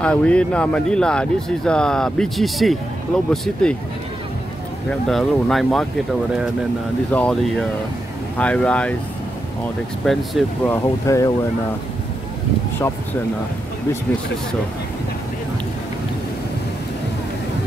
Hi, we're in uh, Manila. This is uh, BGC, Global City. We have the little night market over there, and then uh, these are all the uh, high rise, all the expensive uh, hotel and uh, shops and uh, businesses. So,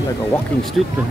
like a walking street. So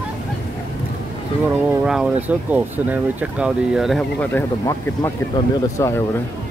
we're gonna go around in a circle, and then we check out the. Uh, they have they have the market market on the other side over there.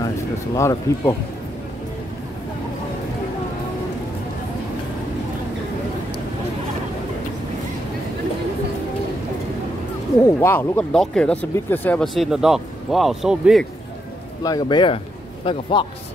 Nice. There's a lot of people. Oh wow, look at the dog here. That's the biggest I've ever seen a dog. Wow, so big. Like a bear. Like a fox.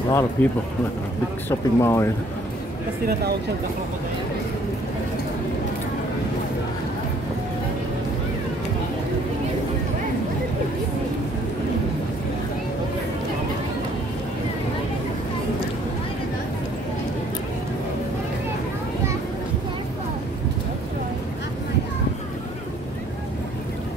A lot of people. Big shopping mall here.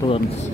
Foods.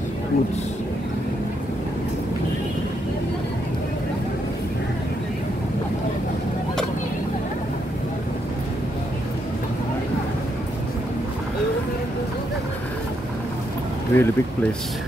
Really big place.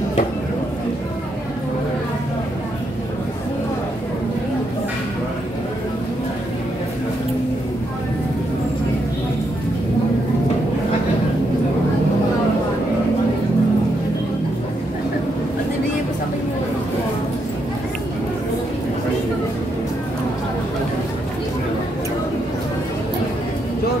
Yeah.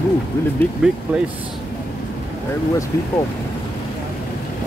For? Ooh, really big, big place. Everywhere's people.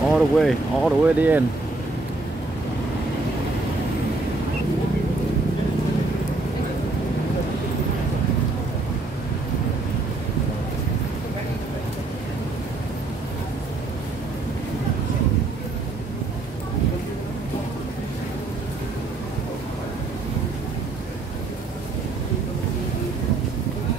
All the way, all the way to the end.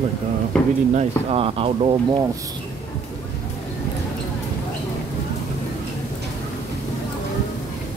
like uh, really nice uh, outdoor malls.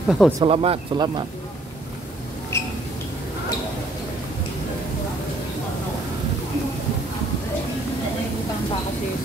Oh, selamat, selamat. Utang pa kasi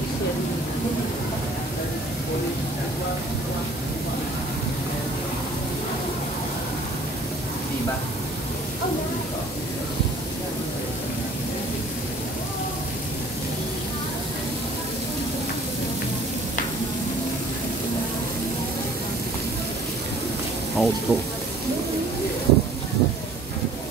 si Sir. Also.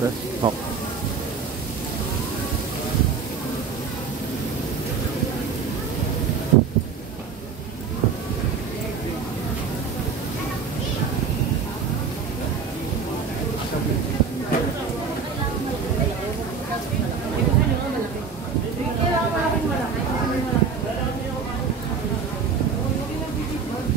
Let's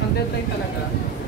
Ang deadline talaga.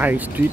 High Street